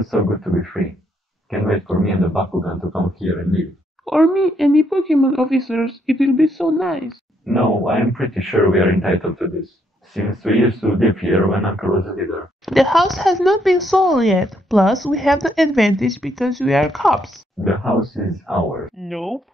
Feels so good to be free. Can't wait for me and the Bakugan to come here and live. For me and the Pokemon officers, it will be so nice. No, I am pretty sure we are entitled to this, since we used to live here when Unkar was a leader. The house has not been sold yet. Plus, we have the advantage because we are cops. The house is ours. Nope.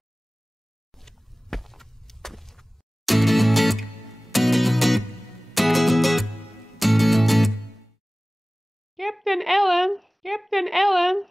Captain Allen! Captain Allen!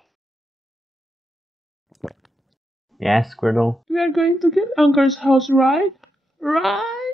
Yes, Squirtle? We are going to get Unkar's house, right? Right?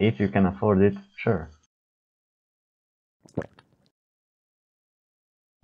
If you can afford it, sure.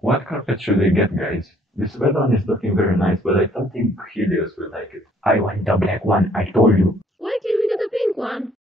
What carpet should we get, guys? This red one is looking very nice, but I don't think Helios will like it. I want the black one, I told you. Why can't we get the pink one?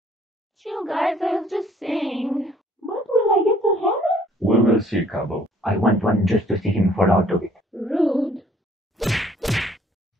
Chill, guys, I was just saying. But will I get to have it? We see, Cabo. I want one just to see him fall out of it. Rude.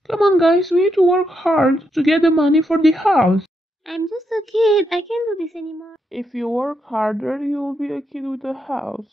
Come on, guys, we need to work hard to get the money for the house. I'm just a kid. I can't do this anymore. If you work harder, you will be a kid with a house.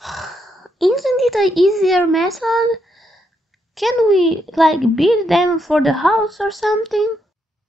Isn't it an easier method? Can we, like, beat them for the house or something?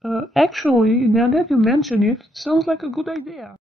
Uh, actually, now that you mention it, sounds like a good idea.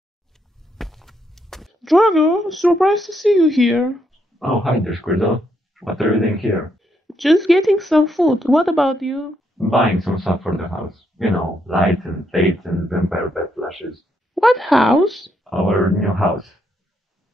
Drago, surprised to see you here. Oh, hi there, Squirtle. What are you doing here? Just getting some food. What about you? Buying some stuff for the house. You know, lights and plates and vampire bed flashes. What house? Our new house.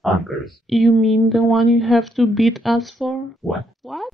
Unkar's. You mean the one you have to beat us for? What? What?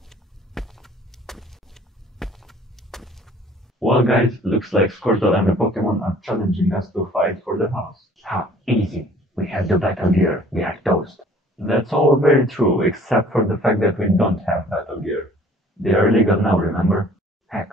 Well, guys, looks like Squirtle and the Pokemon are challenging us to fight for the house. Ha, easy. We have the battle gear. We are toast. That's all very true, except for the fact that we don't have battle gear. They are illegal now, remember? Heck,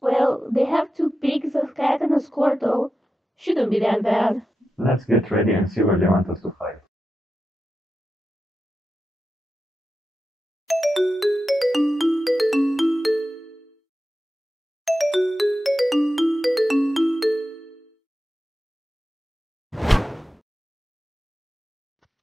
Well, they have two pigs, a cat, and a Squirtle. Shouldn't be that bad. Let's get ready and see where they want us to fight.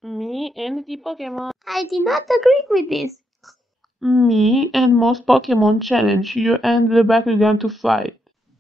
Me and the Pokemon. I did not agree with this. Me and most Pokemon challenge you and the Bakugan to fight.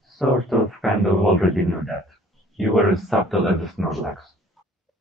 Sort of, kind of already knew that. You were as subtle as a Snorlax.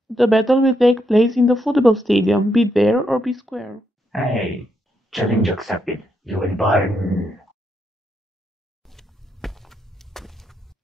The battle will take place in the football stadium. Be there or be square. hey, challenge accepted. You will burn.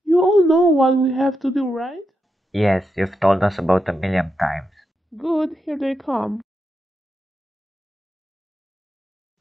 You all know what we have to do, right? Yes, you've told us about a million times. Good, here they come.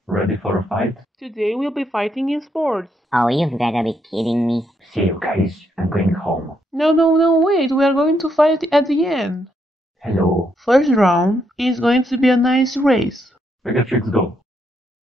Ready for a fight? Today we'll be fighting in sports. Oh, you've gotta be kidding me. See you guys. I'm going home. No, no, no, wait, we are going to fight at the end. Hello. First round is going to be a nice race. Megatrix, go.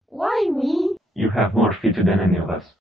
Why me? You have more feet than any of us.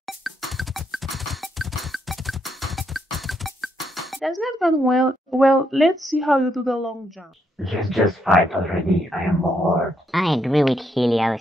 That's not gone well. Well, let's see how you do the long jump. Let's just fight already. I am bored. I agree with Helios.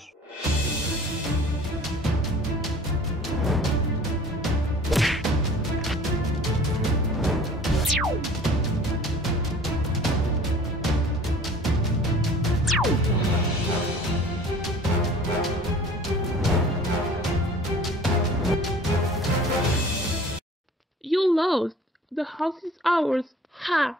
You lost. The house is ours. Ha!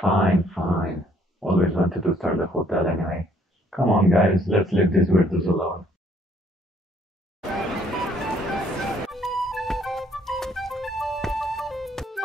Fine, fine. Always wanted to start a hotel anyway. Come on, guys, let's leave these weirdos alone.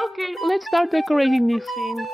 Okay, let's start decorating this thing.